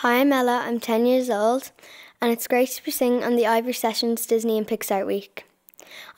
Hi, I'm Ella. I'm 10 years old, and it's great to be singing on the Ivory Sessions Disney and Pixar Week.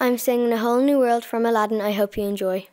I'm singing A Whole New World from Aladdin. I hope you enjoy.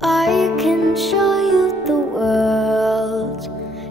I can show you the world,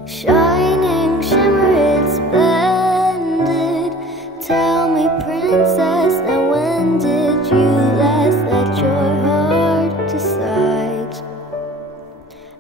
shining, shimmering, splendid. Tell me, princess, now when did you?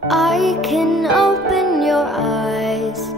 I can open your eyes,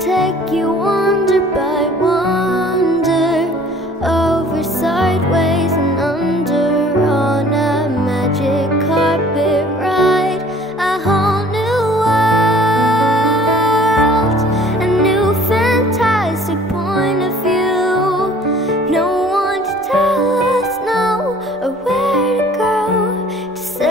take you on.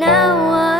now I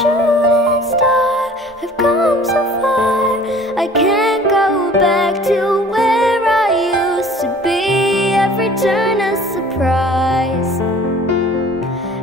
shooting star I've come so far. I can't go back to where I used to be. Every turn a surprise.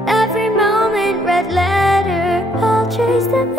Every moment red letter I'll chase them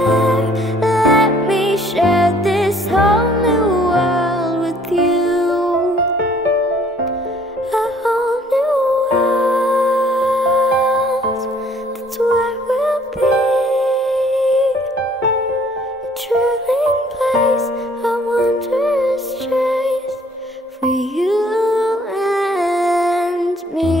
me.